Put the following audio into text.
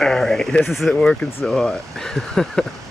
Alright, this isn't working so hot.